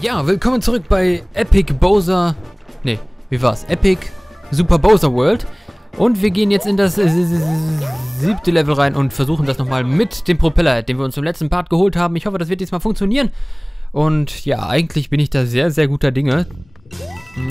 Ja, willkommen zurück bei Epic Bowser. Ne, wie war's? Epic Super Bowser World. Und wir gehen jetzt in das siebte Level rein und versuchen das nochmal mit dem Propeller, den wir uns im letzten Part geholt haben. Ich hoffe, das wird diesmal funktionieren. Und ja, eigentlich bin ich da sehr, sehr guter Dinge.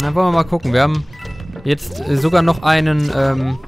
Na, wollen wir mal gucken. Wir haben jetzt äh, sogar noch einen ähm,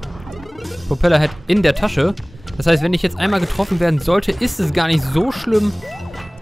Propellerhead in der Tasche. Das heißt, wenn ich jetzt einmal getroffen werden sollte, ist es gar nicht so schlimm.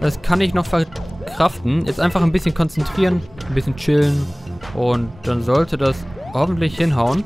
Das kann ich noch verkraften. Jetzt einfach ein bisschen konzentrieren, ein bisschen chillen. Und dann sollte das hoffentlich hinhauen.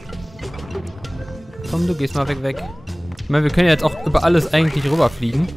Komm, du gehst mal weg, weg. Ich meine, wir können ja jetzt auch über alles eigentlich rüberfliegen.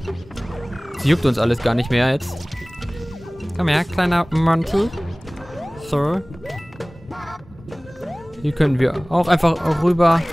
Das juckt uns alles gar nicht mehr jetzt. Komm her, kleiner Monty. So. Hier können wir auch einfach rüber.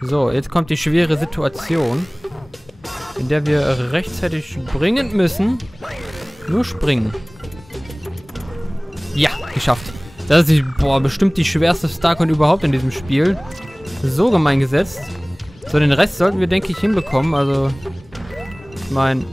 So, jetzt kommt die schwere Situation, in der wir rechtzeitig springen müssen. Nur springen. Ja, geschafft. Das ist die, boah, bestimmt die schwerste Starcoin überhaupt in diesem Spiel. So gemein gesetzt. So, den Rest sollten wir, denke ich, hinbekommen. Also, ich meine,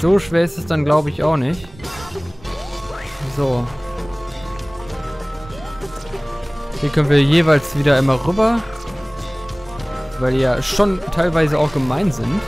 so schwer ist es dann, glaube ich, auch nicht. So. Hier können wir jeweils wieder immer rüber weil die ja schon teilweise auch gemein sind.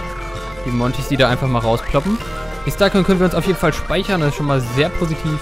Die Montys, die da einfach mal rausploppen. Die Starcoin können wir uns auf jeden Fall speichern, das ist schon mal sehr positiv.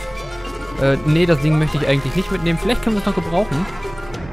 Äh, nee, das Ding möchte ich eigentlich nicht mitnehmen. Vielleicht können wir es noch gebrauchen.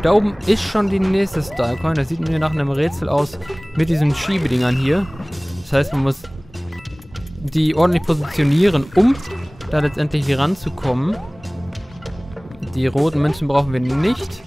Da oben ist schon die nächste Starcoin. Das sieht mir nach einem Rätsel aus mit diesen Schiebedingern hier. Das heißt, man muss die ordentlich positionieren, um da letztendlich hier ranzukommen. Die roten Münzen brauchen wir nicht.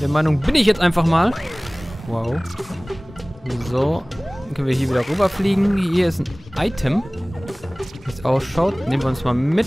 Der Meinung bin ich jetzt einfach mal. Wow. So. Dann können wir hier wieder rüberfliegen. Hier ist ein Item. Wie es ausschaut. Nehmen wir uns mal mit.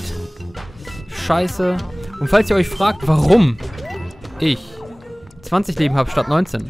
Scheiße. Und falls ihr euch fragt, warum ich 20 Leben habe statt 19.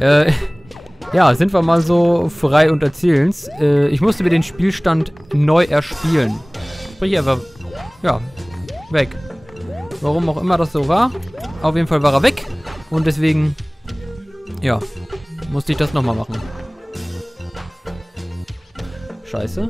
Äh, ja, sind wir mal so frei und erzählens. Äh, ich musste mir den Spielstand neu erspielen. Sprich einfach, ja, weg. Warum auch immer das so war. Auf jeden Fall war er weg. Und deswegen ja, musste ich das nochmal machen. Scheiße.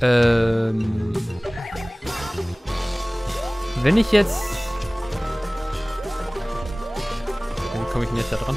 Ähm... Wenn ich jetzt... Wie komme ich denn jetzt da dran?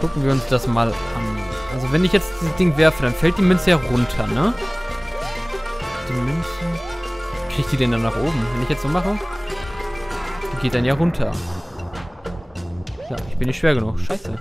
Gucken wir uns das mal an. Also wenn ich jetzt dieses Ding werfe, dann fällt die Münze ja runter, ne? Die Münze... Kriegt die denn dann nach oben? Wenn ich jetzt so mache? Geht dann ja runter. Ja, ich bin nicht schwer genug. Scheiße.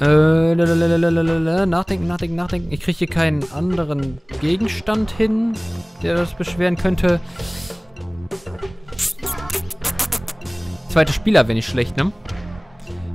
Äh, lalalala, nachdenken, nachdenken, nachdenken. Ich kriege hier keinen anderen Gegenstand hin, der das beschweren könnte. Zweiter Spieler wäre nicht schlecht, ne?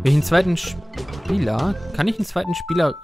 Wenn ich einen zweiten Spieler... Kann ich einen zweiten Spieler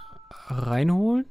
reinholen?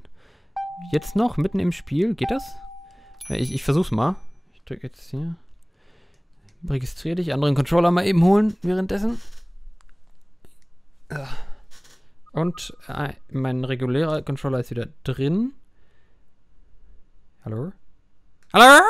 Jetzt noch? Mitten im Spiel? Geht das? Ich, ich versuch's mal. Ich drücke jetzt hier. Registriere dich. Anderen Controller mal eben holen währenddessen. Und äh, mein regulärer Controller ist wieder drin. Hallo? Hallo?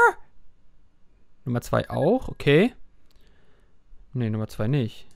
Nummer 2 auch, okay. Ne, Nummer 2 nicht.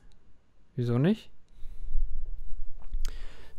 Wieso nicht?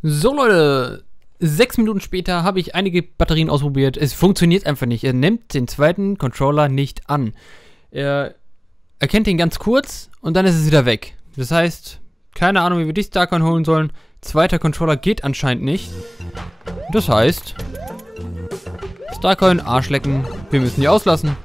So, Leute. Sechs Minuten später habe ich einige Batterien ausprobiert. Es funktioniert einfach nicht. Er nimmt den zweiten Controller nicht an. Er erkennt ihn ganz kurz und dann ist es wieder weg. Das heißt, keine Ahnung, wie wir die Starcoin holen sollen. Zweiter Controller geht anscheinend nicht. Das heißt, Starcoin, Arschlecken, wir müssen die auslassen.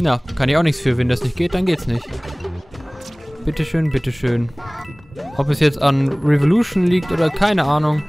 Ja, kann ich auch nichts für. Wenn das nicht geht, dann geht's nicht. Bitteschön, bitteschön. Ob es jetzt an Revolution liegt oder keine Ahnung.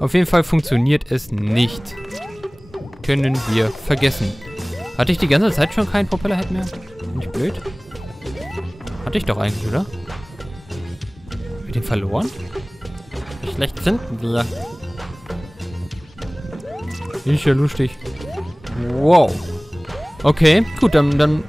Auf jeden Fall funktioniert es nicht. Können wir vergessen. Hatte ich die ganze Zeit schon keinen Propellerhead mehr? Bin ich blöd? Hatte ich doch eigentlich, oder? Haben wir den verloren? Schlecht sind wir? Ist ja lustig. Wow. Okay, gut, dann, dann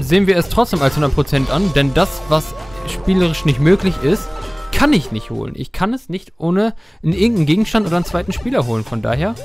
sehen wir es trotzdem als 100% an, denn das, was spielerisch nicht möglich ist, kann ich nicht holen. Ich kann es nicht ohne in irgendeinen Gegenstand oder einen zweiten Spieler holen. Von daher,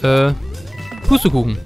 äh, Pustekuchen.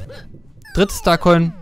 Drittes Starcoin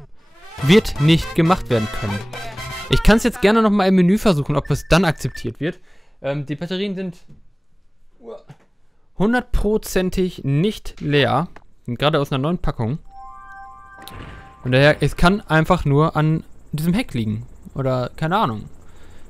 wird nicht gemacht werden können. Ich kann es jetzt gerne nochmal im Menü versuchen, ob es dann akzeptiert wird. Ähm, die Batterien sind hundertprozentig nicht leer. Gerade aus einer neuen Packung. Und daher, es kann einfach nur an diesem Heck liegen. Oder, keine Ahnung.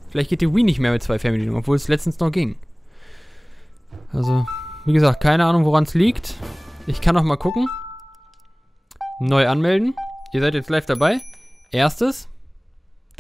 Vielleicht geht die Wii nicht mehr mit zwei Fernbedienungen, obwohl es letztens noch ging. Also, wie gesagt, keine Ahnung, woran es liegt. Ich kann noch mal gucken. Neu anmelden. Ihr seid jetzt live dabei. Erstes.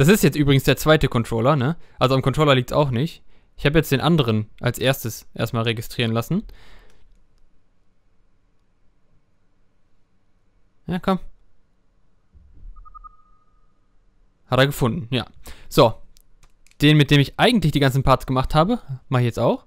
Das ist jetzt übrigens der zweite Controller, ne? Also am Controller liegt es auch nicht. Ich habe jetzt den anderen als erstes erstmal registrieren lassen. Ja, komm. Hat er gefunden, ja. So. Den, mit dem ich eigentlich die ganzen Parts gemacht habe, mache ich jetzt auch.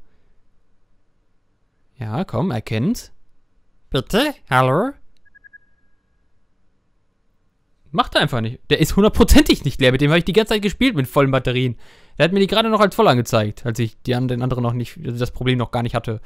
Ja, komm, erkennt. Bitte? Hallo? Macht er einfach nicht. Der ist hundertprozentig nicht leer. Mit dem habe ich die ganze Zeit gespielt mit vollen Batterien. Der hat mir die gerade noch als voll angezeigt, als ich die, den anderen noch nicht, also das Problem noch gar nicht hatte.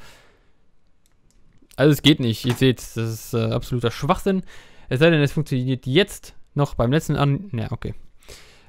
Also es geht nicht. Ihr seht, das ist äh, absoluter Schwachsinn. Es sei denn, es funktioniert jetzt noch beim letzten an... Ja, okay.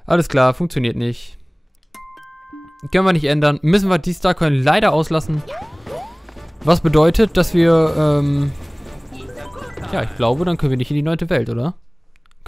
Alles klar, funktioniert nicht. Können wir nicht ändern. Müssen wir die Starcoin leider auslassen. Was bedeutet, dass wir, ähm... Ja, ich glaube, dann können wir nicht in die neunte Welt, oder?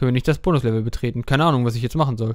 Können wir nicht das Bonuslevel betreten. Keine Ahnung, was ich jetzt machen soll.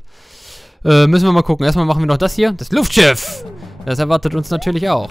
Äh, müssen wir mal gucken. Erstmal machen wir noch das hier. Das Luftschiff. Das erwartet uns natürlich auch.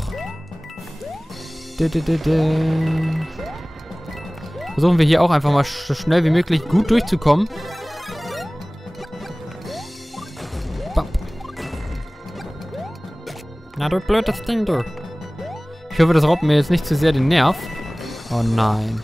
Versuchen wir hier auch einfach mal so schnell wie möglich gut durchzukommen. Bap. Na du blödes Ding, du. Ich hoffe, das raubt mir jetzt nicht zu sehr den Nerv. Oh nein.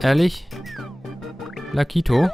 Ehrlich? Lakito?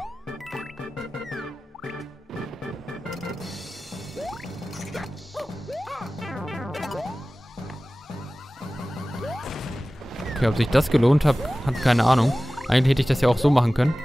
Okay, ob sich das gelohnt hat, hat keine Ahnung. Eigentlich hätte ich das ja auch so machen können.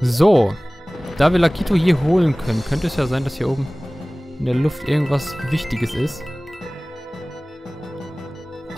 So. Da wir Lakito hier holen können, könnte es ja sein, dass hier oben in der Luft irgendwas Wichtiges ist.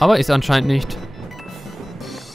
Aber ist anscheinend nicht.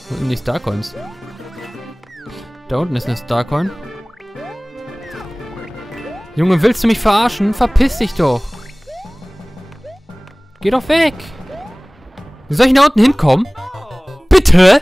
Wo sind die Starcoins? Da unten ist eine Starcoin. Junge, willst du mich verarschen? Verpiss dich doch. Geh doch weg. Wie soll ich da unten hinkommen? Bitte?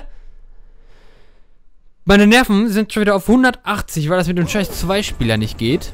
Meine Nerven sind schon wieder auf 180, weil das mit dem scheiß Zweispieler nicht geht.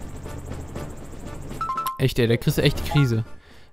Echt, ey, da kriegst du echt die Krise.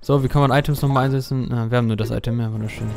So, wie kann man Items nochmal einsetzen? Ah, wir haben nur das Item, ja, wunderschön.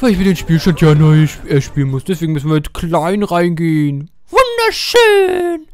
Weil ich mir den Spielstand ja neu äh, spielen muss. Deswegen müssen wir jetzt klein reingehen. Wunderschön!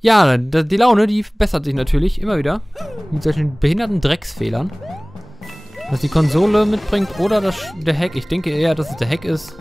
Ja, die Laune, die bessert sich natürlich immer wieder. Mit solchen behinderten Drecksfehlern. Was die Konsole mitbringt oder das, der Hack. Ich denke eher, dass es der Hack ist.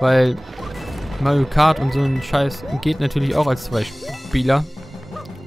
Weil Mario Kart und so ein Scheiß geht natürlich auch als zwei Spieler.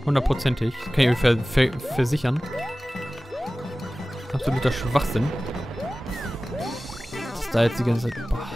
Hundertprozentig. Kann ich euch ver ver versichern. Absoluter Schwachsinn. Da jetzt die ganze Zeit... Boah.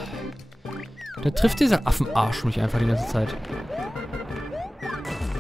Da trifft dieser Affenarsch mich einfach die ganze Zeit.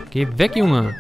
Geh weg, Junge.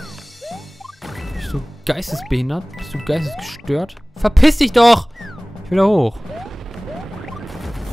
Bist du geistesbehindert? Bist du geistesgestört? Verpiss dich doch! Ich will da hoch.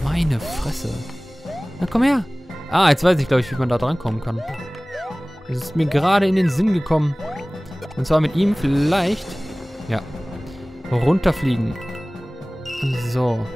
Meine Fresse. Na, komm her. Ah, jetzt weiß ich, glaube ich, wie man da drankommen kann. Das ist mir gerade in den Sinn gekommen. Und zwar mit ihm vielleicht... Ja. Runterfliegen. So.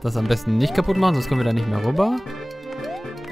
Das am besten nicht kaputt machen, sonst können wir da nicht mehr rüber.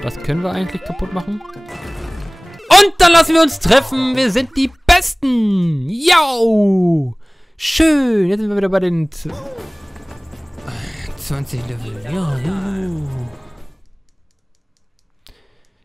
Das können wir eigentlich kaputt machen. Und dann lassen wir uns treffen. Wir sind die Besten. Yo. Schön. Jetzt sind wir wieder bei den 20 Level. Ja, ja.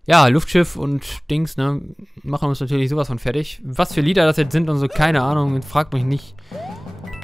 Ja, Luftschiff und Dings, ne, machen uns natürlich sowas von fertig. Was für Lieder das jetzt sind und so, keine Ahnung, fragt mich nicht.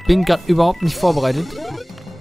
Bin gerade überhaupt nicht vorbereitet,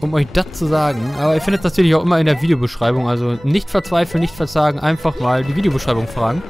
um euch das zu sagen. Aber ihr findet es natürlich auch immer in der Videobeschreibung, also nicht verzweifeln, nicht verzagen, einfach mal die Videobeschreibung fragen.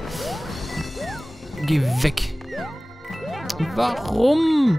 Geh weg. Warum?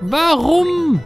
Warum?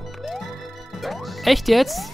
Echt jetzt?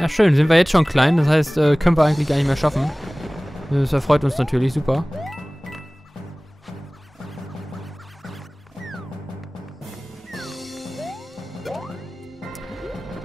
Ja, schön. Sind wir jetzt schon klein. Das heißt, äh, können wir eigentlich gar nicht mehr schaffen. Das erfreut uns natürlich super.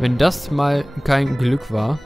Wenn das mal kein Glück war.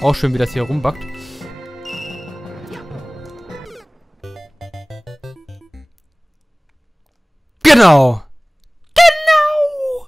Auch schön, wie das hier rumbackt. Genau! Genau!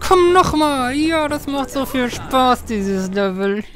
Komm nochmal! Ja, das macht so viel Spaß, dieses Level.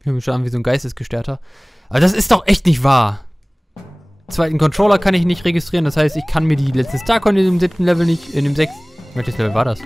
Ich höre mich schon an wie so ein Geistesgestörter. Aber das ist doch echt nicht wahr. Zweiten Controller kann ich nicht registrieren, das heißt, ich kann mir die letzte Starcoin in dem siebten Level nicht, in dem sechsten, welches Level war das?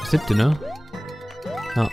Das siebte, ne? Ja.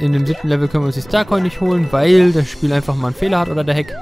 In dem siebten Level können wir uns die Starcoin nicht holen, weil das Spiel einfach mal einen Fehler hat oder der Hack.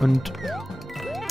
Und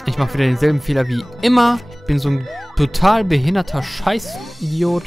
ich mache wieder denselben Fehler wie immer. Ich bin so ein total behinderter Scheiß-Idiot.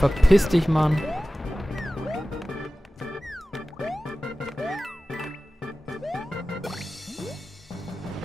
Verpiss dich, Mann.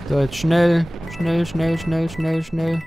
So, jetzt schnell. Schnell, schnell, schnell, schnell, schnell.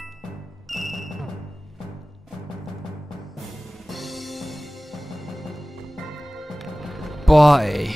Boah, ey.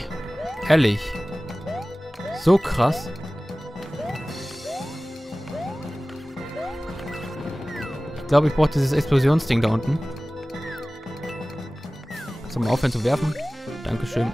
Ehrlich. So krass. Ich glaube, ich brauche dieses Explosionsding da unten. Du mal aufhören zu werfen? Dankeschön.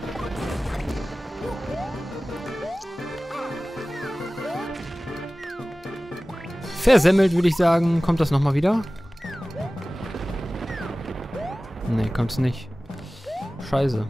Versemmelt, würde ich sagen. Kommt das nochmal wieder? Ne, kommt es nicht. Scheiße.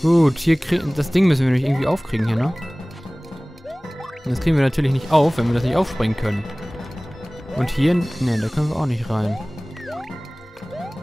Gut, hier kriegen... Das Ding müssen wir nämlich irgendwie aufkriegen hier, ne? Und das kriegen wir natürlich nicht auf, wenn wir das nicht aufspringen können. Und hier, ne, da können wir auch nicht rein.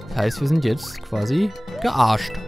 Das heißt, wir sind jetzt quasi gearscht.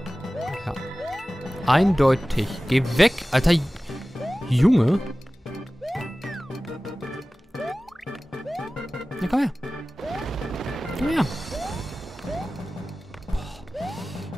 Ja. Eindeutig. Geh weg, alter Junge.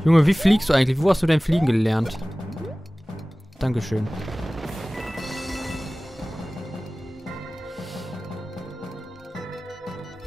Junge, wie fliegst du eigentlich? Wo hast du denn fliegen gelernt? Dankeschön.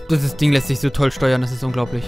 Das Ding lässt sich so toll steuern, das ist unglaublich.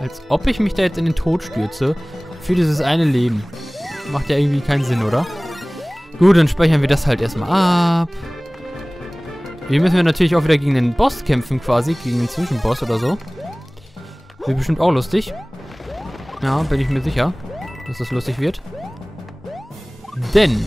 Als ob ich mich da jetzt in den Tod stürze. Für dieses eine Leben. Macht ja irgendwie keinen Sinn, oder? Gut, dann speichern wir das halt erstmal ab. Hier müssen wir natürlich auch wieder gegen den Boss kämpfen, quasi. Gegen den Zwischenboss oder so. Wird bestimmt auch lustig. Ja, bin ich mir sicher, dass das lustig wird. Denn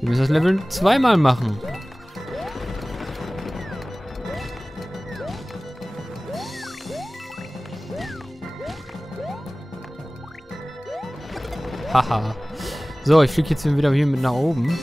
wir müssen das Level zweimal machen. Haha. so, ich fliege jetzt wieder hier mit nach oben.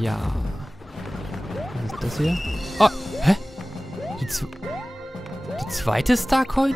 Ja das hier? Oh, hä? Die, die zweite Starcoin?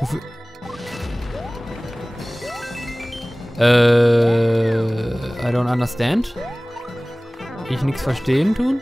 Wofür? Äh, I don't understand. Ich nichts verstehen tun?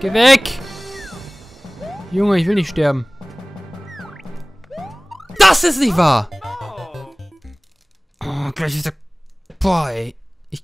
Geh weg! Junge, ich will nicht sterben. Das ist nicht wahr! Oh, gleich ist der... Boah, ey. Ich...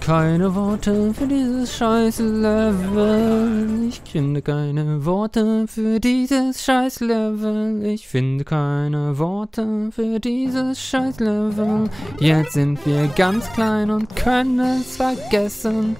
Keine Worte für dieses scheiß Level. Ich finde keine Worte für dieses scheiß Level. Ich finde keine Worte für dieses scheiß Level. Jetzt sind wir ganz klein und können es vergessen.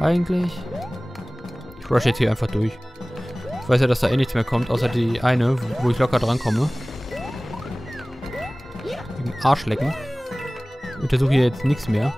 Eigentlich. Ich rush jetzt hier einfach durch. Ich weiß ja, dass da eh nichts mehr kommt, außer die eine, wo ich locker drankomme. Den Arsch lecken. Untersuche hier jetzt nichts mehr.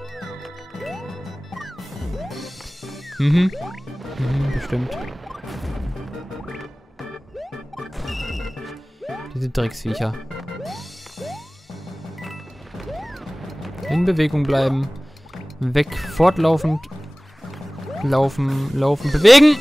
Mhm. Mhm, bestimmt. Diese Drecksviecher. In Bewegung bleiben. Weg, fortlaufend. Laufen, laufen, bewegen!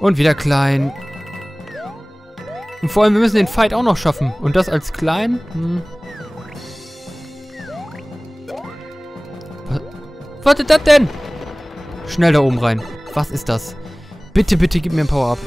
Und wieder klein. Und vor allem, wir müssen den Fight auch noch schaffen. Und das als klein? Hm. Was, ist das denn? Schnell da oben rein. Was ist das? Bitte, bitte, gib mir ein Power-Up.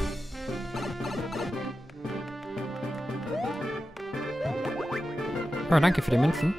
Oh, danke für die Münzen.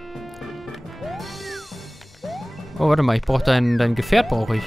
Oh, warte mal, ich brauche dein, dein Gefährt, brauche ich.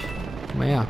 Komm mal her.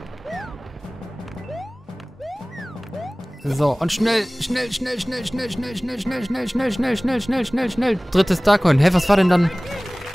So, und schnell, schnell, schnell, schnell, schnell, schnell, schnell, schnell, schnell, schnell, schnell, schnell, schnell, schnell, schnell. Drittes Starcoin. Hä, was war denn dann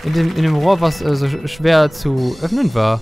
in dem, in dem Rohr, was äh, so schwer zu öffnen war?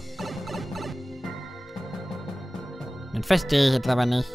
Das verstehe ich jetzt aber nicht.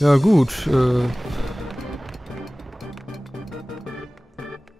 Ja, gut. Äh.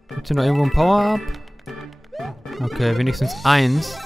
Gibt's hier noch irgendwo ein Power-Up? Okay, wenigstens eins.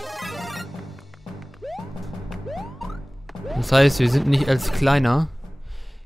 Das heißt, wir sind nicht als kleiner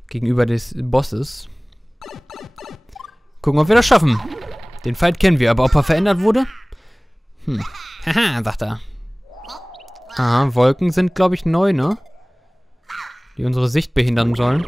gegenüber des Bosses. Gucken, ob wir das schaffen. Den Fight kennen wir, aber ob er verändert wurde? Hm. Haha, sagt er. Aha, Wolken sind, glaube ich, neu, ne? Die unsere Sicht behindern sollen.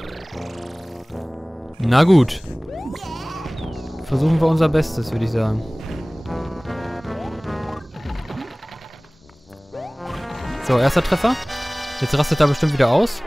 Na gut. Versuchen wir unser Bestes, würde ich sagen. So, erster Treffer. Jetzt rastet er bestimmt wieder aus.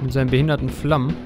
Mit seinen behinderten Flammen.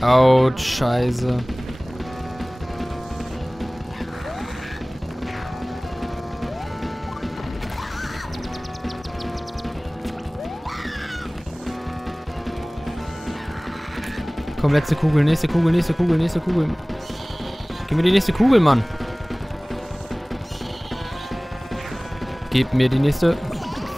Autsch, scheiße. Komm, letzte Kugel, nächste Kugel, nächste Kugel, nächste Kugel. Gib mir die nächste Kugel, Mann. Gib mir die nächste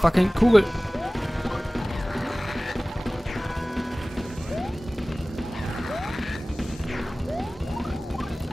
fucking Kugel.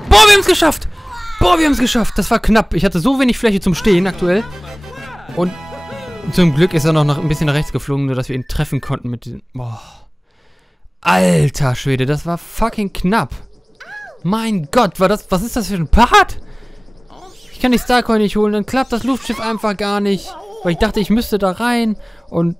Boah, wir haben es geschafft. Boah, wir haben es geschafft. Das war knapp. Ich hatte so wenig Fläche zum Stehen aktuell. Und zum Glück ist er noch ein bisschen nach rechts geflogen, sodass wir ihn treffen konnten mit diesem... Boah. Alter Schwede, das war fucking knapp. Mein Gott, war das... Was ist das für ein Part? Ich kann die Starcoin nicht holen, dann klappt das Luftschiff einfach gar nicht. Weil ich dachte, ich müsste da rein. Und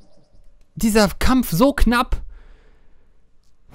dieser Kampf so knapp.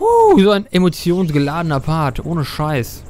Uh, so ein emotionsgeladener Part. Ohne Scheiß.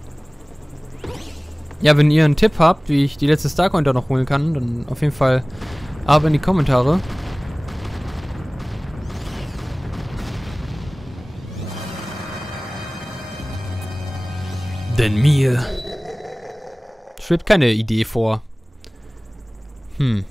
Ja, wenn ihr einen Tipp habt, wie ich die letzte Starcoin da noch holen kann, dann auf jeden Fall aber in die Kommentare. Denn mir schwebt keine Idee vor. Hm.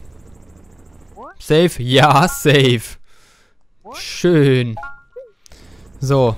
Safe? Ja, safe. Schön. So.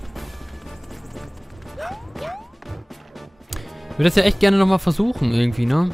Ich würde das ja echt gerne nochmal versuchen, irgendwie, ne?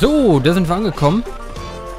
So, da sind wir angekommen.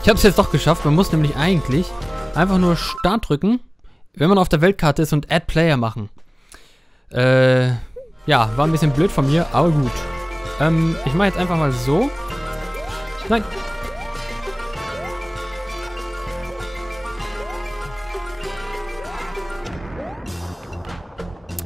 Ich habe es jetzt doch geschafft. Man muss nämlich eigentlich einfach nur Start drücken, wenn man auf der Weltkarte ist und Add Player machen. Äh, ja, war ein bisschen blöd von mir, aber gut. Ähm, ich mache jetzt einfach mal so. Nein.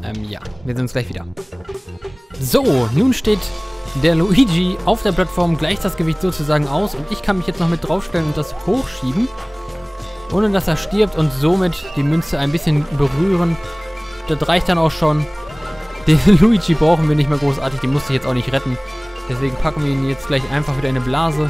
Ähm, ja. Wir sehen uns gleich wieder. So, nun steht der Luigi auf der Plattform, gleicht das Gewicht sozusagen aus und ich kann mich jetzt noch mit draufstellen und das hochschieben, ohne dass er stirbt und somit die Münze ein bisschen berühren. Das reicht dann auch schon. Den Luigi brauchen wir nicht mehr großartig, den musste ich jetzt auch nicht retten. Deswegen packen wir ihn jetzt gleich einfach wieder in eine Blase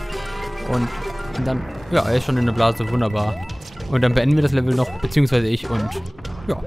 und dann, ja, er ist schon in der Blase, wunderbar. Und dann beenden wir das Level noch, beziehungsweise ich und ja,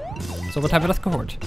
so wird haben wir das geholt.